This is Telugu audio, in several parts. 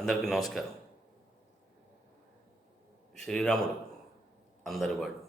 అందరికీ నమస్కారం. శ్రీరాముడు అందరివాడు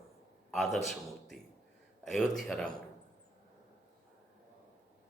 ఆదర్శమూర్తి అయోధ్యరాముడు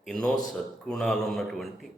ఎన్నో సద్గుణాలు ఉన్నటువంటి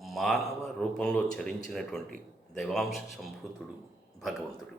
మానవ రూపంలో చరించినటువంటి దైవాంశ సంభూతుడు భగవంతుడు.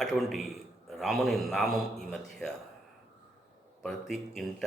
అటువంటి రాముని నామం ఈ మధ్య ప్రతి ఇంట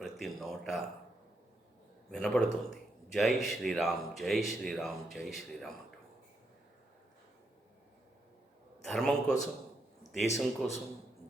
ప్రతి నోట వినపడుతుంది జై శ్రీరామ్ జై శ్రీరామ్ జై శ్రీరామ్ అంటూ. ధర్మం కోసం దేశం కోసం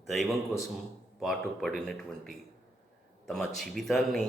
దైవం కోసం పాటు పడినటువంటి తమ జీవితాన్ని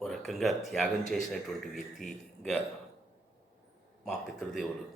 ఓ రకంగా త్యాగం చేసినటువంటి వ్యక్తిగా మా పితృదేవులు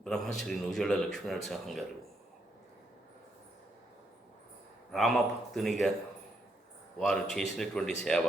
బ్రహ్మశ్రీ నూజెళ్ళ లక్ష్మీనరసింహం గారు రామభక్తునిగా వారు చేసినటువంటి సేవ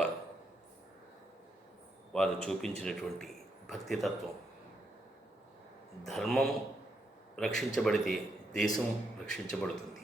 వారు చూపించినటువంటి భక్తితత్వం. ధర్మం రక్షించబడితే దేశం రక్షించబడుతుంది.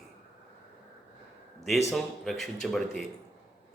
దేశం రక్షించబడితే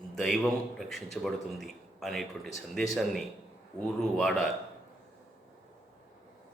దైవం రక్షించబడుతుంది అనేటువంటి సందేశాన్ని ఊరు వాడ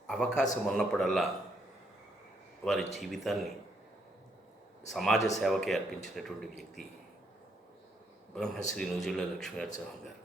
అవకాశం ఉన్నప్పుడల్లా వారి జీవితాన్ని సమాజ సేవకే అర్పించినటువంటి వ్యక్తి బ్రహ్మశ్రీ నూజుళ్ళ లక్ష్మీనరసింహం గారు.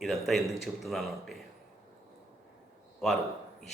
ఇదంతా ఎందుకు చెప్తున్నాను అంటే వారు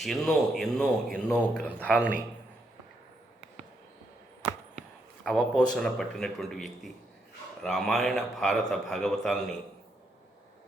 ఎన్నో ఎన్నో ఎన్నో గ్రంథాలని అవపోషణ పట్టినటువంటి వ్యక్తి రామాయణ భారత భాగవతాల్ని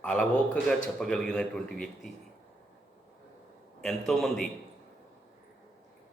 అలవోకగా చెప్పగలిగినటువంటి వ్యక్తి ఎంతోమంది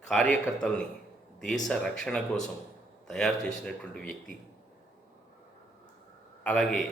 కార్యకర్తల్ని దేశ రక్షణ కోసం తయారు చేసినటువంటి వ్యక్తి అలాగే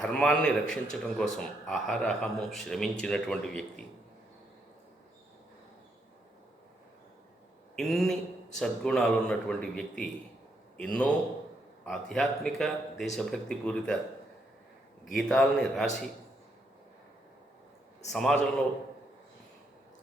ధర్మాన్ని రక్షించడం కోసం ఆహారాహము శ్రమించినటువంటి వ్యక్తి. ఇన్ని సద్గుణాలు ఉన్నటువంటి వ్యక్తి ఎన్నో ఆధ్యాత్మిక దేశభక్తి పూరిత గీతాలని రాసి సమాజంలో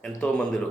ఎంతోమందిలో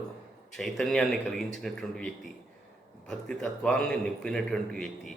చైతన్యాన్ని కలిగించినటువంటి వ్యక్తి భక్తి తత్వాన్ని నింపినటువంటి వ్యక్తి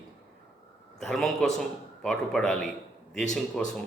ధర్మం కోసం పాటుపడాలి దేశం కోసం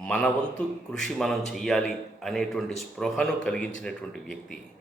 మన వంతు కృషి మనం చెయ్యాలి అనేటువంటి స్పృహను కలిగించినటువంటి వ్యక్తి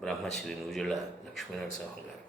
బ్రహ్మశ్రీ నూజుళ్ళ లక్ష్మీనరసింహం గారు.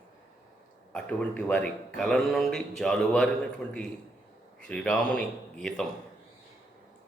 అటువంటి వారి కలం నుండి జాలువారినటువంటి శ్రీరాముని గీతం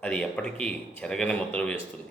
అది ఎప్పటికీ చెరగని ముద్ర వేస్తుంది.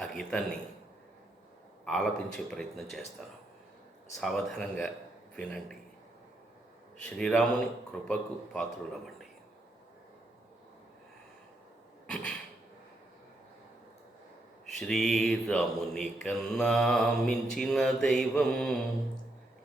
ఆ గీతాన్ని ఆలపించే ప్రయత్నం చేస్తాను. సావధానంగా వినండి. శ్రీరాముని కృపకు పాత్రులవ్వండి. శ్రీరాముని కన్నా మించిన దైవం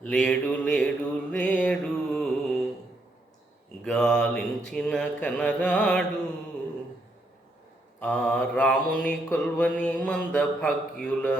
లేడు లేడు లేడు. గాలించిన కనరాడు. ఆ రాముని కొల్వని మంద భాగ్యుల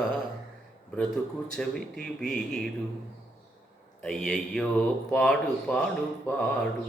బ్రతుకు చవిటి వీడు అయ్యయ్యో పాడు పాడు పాడు.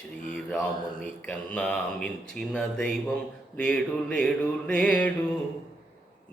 శ్రీరాముని కన్నా మించిన దైవం లేడు లేడు లేడు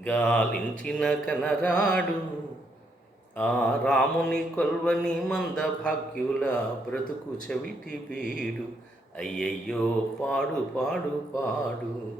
గాలించిన కనరాడు. ఆ రాముని కొల్వని మంద భాగ్యుల బ్రతుకు చెవిటి వీడు అయ్యయ్యో పాడు పాడు పాడు.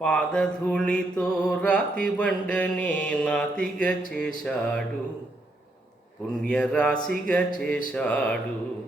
పాదధూళితో రాతి బండని నాతిగా చేశాడు. పుణ్యరాశిగా చేశాడు.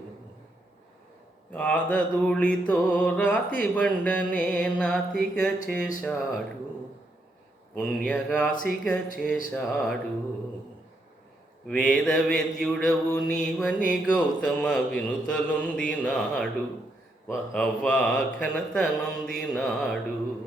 ఆదధూళితో రాతి బండనే నాతిగా చేశాడు పుణ్యరాశిగా చేశాడు. వేదవేద్యుడవు నీవని గౌతమ వినుతలుందినాడు వహవా ఘనతనుందినాడు.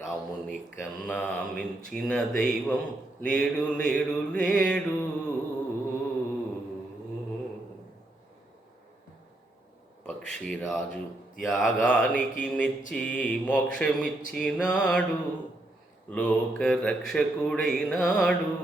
రాముని కన్నా మించిన దైవం లేడు లేడు లేడు. పక్షిరాజు త్యాగానికి మెచ్చి మోక్షమిచ్చినాడు. లోక రక్షకుడైనాడు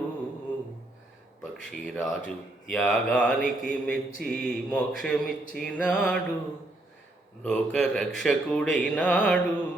పక్షిరాజు త్యాగానికి మెచ్చి మోక్షమిచ్చినాడు. లోక రక్షకుడైనాడు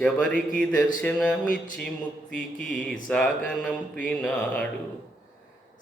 శబరికి దర్శనమిచ్చి ముక్తికి సాగనంపినాడు.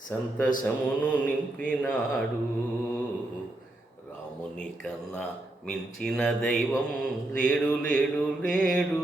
సంతసమును నింపినాడు. నీకన్నా కన్నా మించిన దైవం లేడు లేడు లేడు.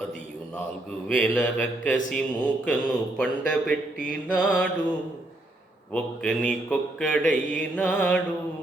పదియు నాలుగు వేల రక్కసి మూకను పండబెట్టినాడు ఒక్కనికొక్కడయినాడు.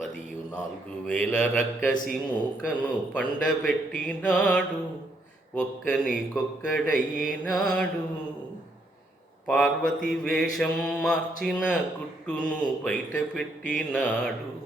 పదియు నాలుగు వేల రక్కసి మూకను పండబెట్టినాడు ఒక్కనికొక్కడయినాడు. పార్వతి వేషం మార్చిన గుట్టును బయటపెట్టినాడు.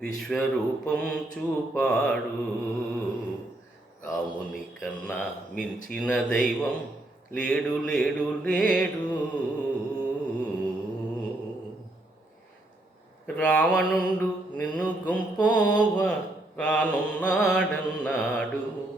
విశ్వరూపం చూపాడు. రాముని కన్నా మించిన దైవం లేడు లేడు లేడు. రావణుండు నిన్ను గుంపోవ రానున్నాడన్నాడు.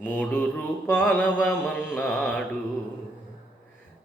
మూడు రూపాలవమన్నాడు.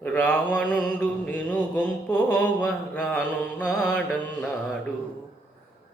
రావణుండు నేను గుంపోవ రానున్నాడన్నాడు.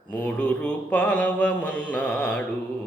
మూడు రూపాలవమన్నాడు.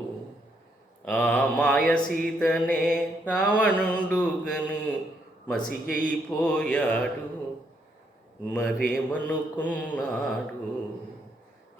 ఆ మాయ సీతనే రావణుండు గని మసి అయిపోయాడు మరేమనుకున్నాడు?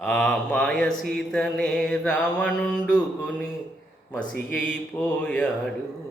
ఆ మాయ సీతనే రావణుండు కొని మసి అయిపోయాడు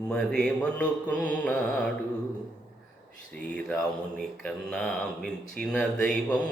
మరేమనుకున్నాడు? శ్రీరాముని కన్నా మించిన దైవం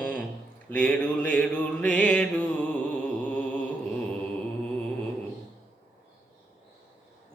లేడు లేడు లేడు.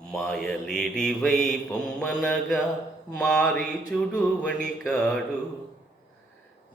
మాయలేడివై పొమ్మనగా మారి చూడు వణికాడు.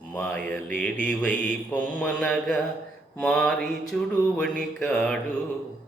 మాయలేడివై పొమ్మనగా మారి చూడు వణికాడు.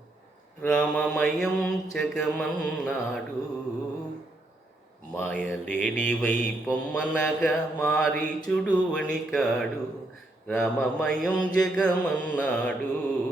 రామమయం జగమన్నాడు. మాయలేడివై పొమ్మనగా మారి చూడు వణికాడు. రామమయం జగమన్నాడు.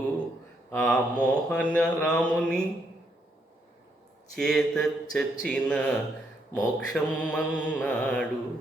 ఆ మోహన రాముని చేత చచ్చిన మోక్షం అన్నాడు.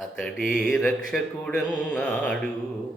అతడే రక్షకుడన్నాడు.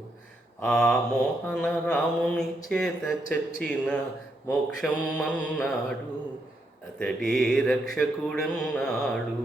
ఆ మోహన రాముని చేత చచ్చిన మోక్షం అన్నాడు. అతడే రక్షకుడన్నాడు.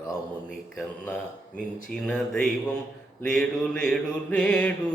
రాముని కన్నా మించిన దైవం లేడు లేడు లేడు.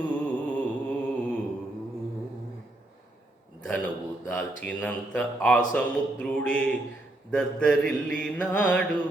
ధనవు దాల్చినంత ఆ సముద్రుడే దద్దరిల్లినాడు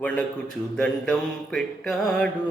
వణకుచు దండం పెట్టాడు.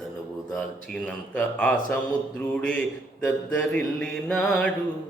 ధనువు దాల్చినంత ఆ సముద్రుడే దద్దరిల్లినాడు.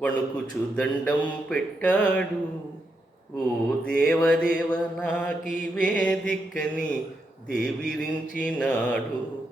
వణుకుచు దండం పెట్టాడు. ఓ దేవదేవ నాకి వేదికని దేవిరించినాడు.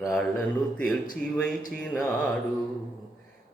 రాళ్ళను తేల్చి వైచినాడు.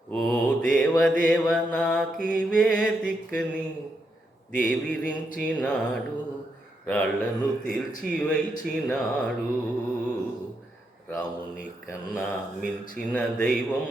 ఓ దేవదేవ నాకి వేదికని దేవిరించినాడు. రాళ్ళను తేల్చి వైచినాడు. రాముని కన్నా మించిన దైవం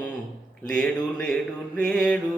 లేడు లేడు లేడు.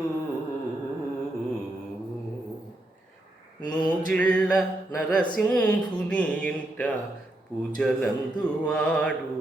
నూజిళ్ళ నరసింహుని ఇంట పూజలందువాడు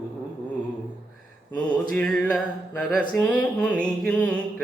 నూజిళ్ళ నరసింహుని ఇంట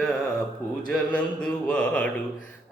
పూజలందువాడు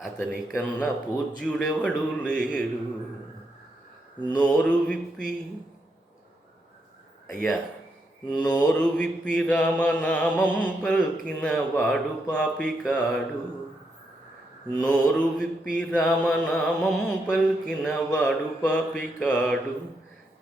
అతని కన్నా పూజ్యుడెవడు లేడు. నోరు విప్పి అయ్యా నోరు విప్పి రామనామం పలికిన వాడు పాపికాడు. నోరు విప్పి రామనామం పలికిన వాడు పాపికాడు.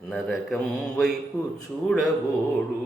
నరకం వైపు చూడబోడు.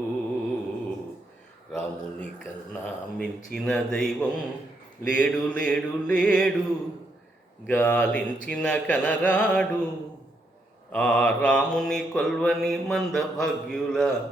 రాముని కన్నా మించిన దైవం లేడు లేడు లేడు. గాలించిన కనరాడు. ఆ రాముని కొల్వని మందభాగ్యుల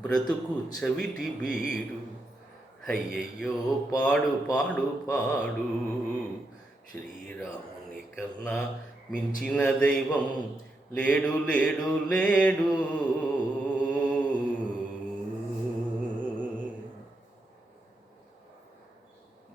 బ్రతుకు చవిటి బీడు. అయ్యయ్యో పాడు పాడు పాడు. శ్రీరాముని కన్నా మించిన దైవం లేడు లేడు లేడు.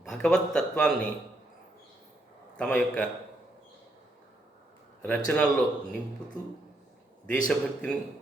భగవతత్వాన్ని తమ యొక్క రచనల్లో నింపుతూ దేశభక్తిని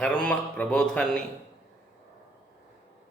ధర్మ ప్రబోధాన్ని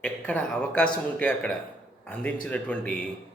ఎక్కడ అవకాశం ఉంటే అక్కడ అందించినటువంటి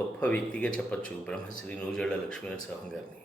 గొప్ప వ్యక్తిగా చెప్పచ్చు బ్రహ్మశ్రీ నూజేళ్ళ లక్ష్మీనరసింహం గారిని.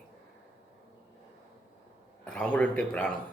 రాముడంటే ప్రాణం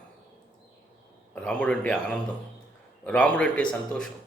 రాముడంటే ఆనందం రాముడంటే సంతోషం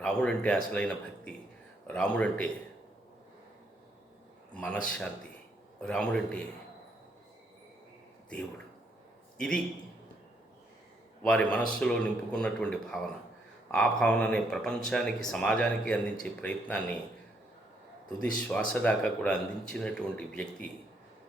రాముడంటే అసలైన భక్తి రాముడంటే మనశ్శాంతి రాముడంటే దేవుడు. ఇది వారి మనస్సులో నింపుకున్నటువంటి భావన. ఆ భావనని ప్రపంచానికి సమాజానికి అందించే ప్రయత్నాన్ని తుది శ్వాస దాకా కూడా అందించినటువంటి వ్యక్తి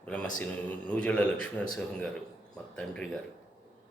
బ్రహ్మశ్రీ నూ- లక్ష్మీ లక్ష్మీనరసింహం గారు మా తండ్రి గారు.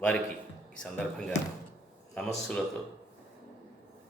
వారికి ఈ సందర్భంగా నమస్సులతో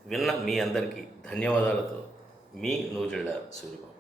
విన్న మీ అందరికీ ధన్యవాదాలతో మీ నూజళ్ళ సూర్యబాబు